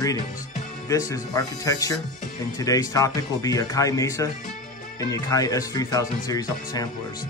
Greetings. This is architecture, and today's topic will be Akai Mesa and the Akai S3000 series samplers.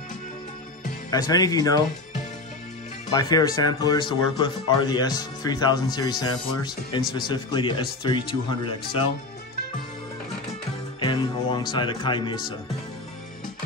As many of you know, my favorite samplers to work with are the S3000 series samplers, and specifically the S3200XL, and alongside Akai Mesa.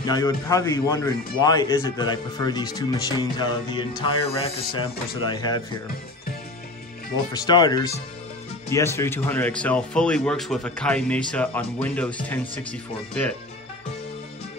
Now you would probably be wondering, why is it that I prefer these two machines out of the entire rack of samplers that I have here? Well, for starters, the S3200XL fully works with Akai Mesa on Windows 10 64-bit.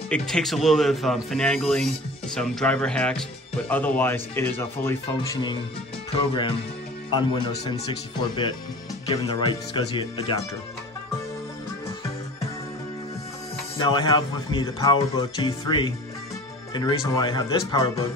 It takes a little bit of um, finagling, some driver hacks, but otherwise it is a fully functioning program on Windows 10 64-bit, given the right SCSI adapter. Now I have with me the PowerBook G3, and the reason why I have this PowerBook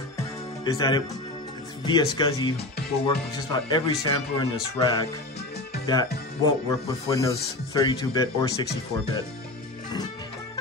is that it via SCSI will work with just about every sampler in this rack that won't work with Windows 32-bit or 64-bit.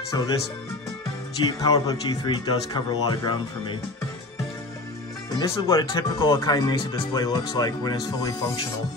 So this G PowerBook G3 does cover a lot of ground for me. And this is what a typical Akai Mesa display looks like when it's fully functional.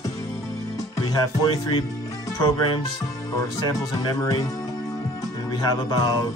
We have 43 programs or samples in memory, and we have about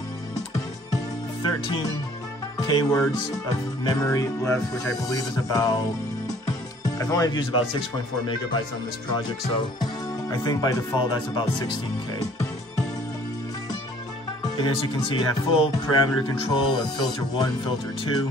13 K words of memory left, which I believe is about, I've only used about 6.4 megabytes on this project, so I think by default that's about 16K. And as you can see, you have full parameter control of filter one, filter two.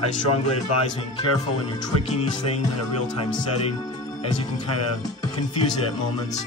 I strongly advise being careful when you're tweaking these things in a real-time setting, as you can kind of confuse it at moments.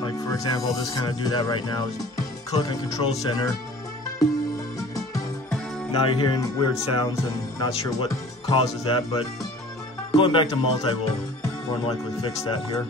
Like for example, I'll just kind of do that right now. Click on Control Center, now you're hearing weird sounds and not sure what causes that, but going back to multi will more than likely fix that here.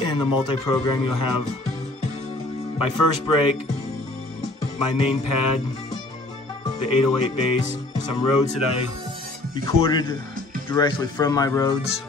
In the multi-program, you'll have my first break, my main pad, the 808 bass, some Rhodes that I recorded directly from my Rhodes,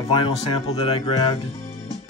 a vinyl sample that I grabbed,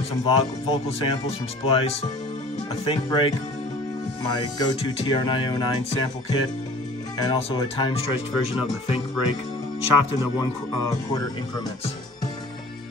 some vocal samples from Splice, a think break, my go-to TR909 sample kit, and also a time stretched version of the Think Break, chopped into one uh, quarter increments.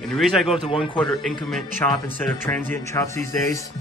And the reason I go with the one quarter increment chop instead of transient chops these days,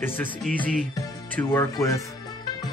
it's just easy to work with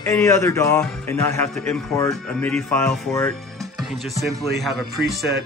any other DAW and not have to import a MIDI file for it. You can just simply have a preset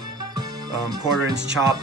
um, quarter inch chop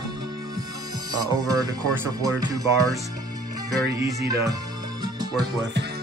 uh, over the course of one or two bars. Very easy to work with.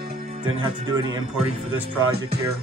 Didn't have to do any importing for this project here.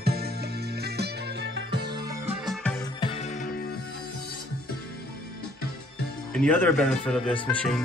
And the other benefit of this machine,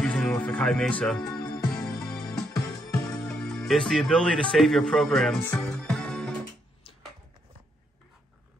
using it with the Akai Mesa, is the ability to save your programs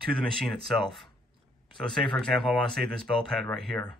to the machine itself. So say for example, I want to save this bell pad right here.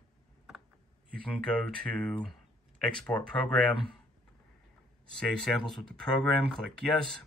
You can go to export program, Save samples with the program, click yes.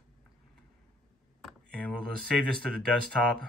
And we'll save this to the desktop.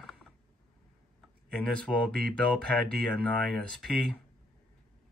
And this will be Bellpad DM9 SP.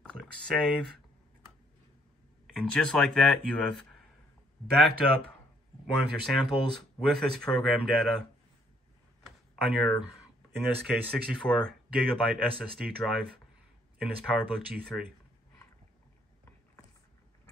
Click save. And just like that, you have backed up one of your samples with this program data on your, in this case, 64 gigabyte SSD drive in this PowerBook G3.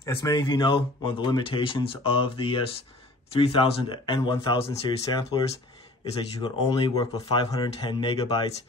As many of you know, one of the limitations of the S3000 and 1000 series samplers is that you can only work with 510 megabytes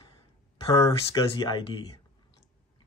per SCSI ID.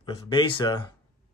With Mesa,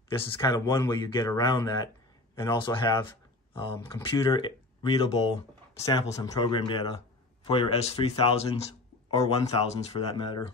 this is kind of one way you get around that and also have um, computer readable samples and program data for your S3000s or 1000s for that matter.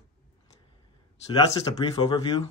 So that's just a brief overview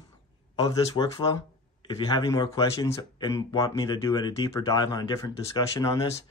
of this workflow. If you have any more questions and want me to do a deeper dive on a different discussion on this,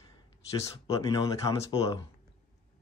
just let me know in the comments below.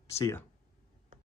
See ya.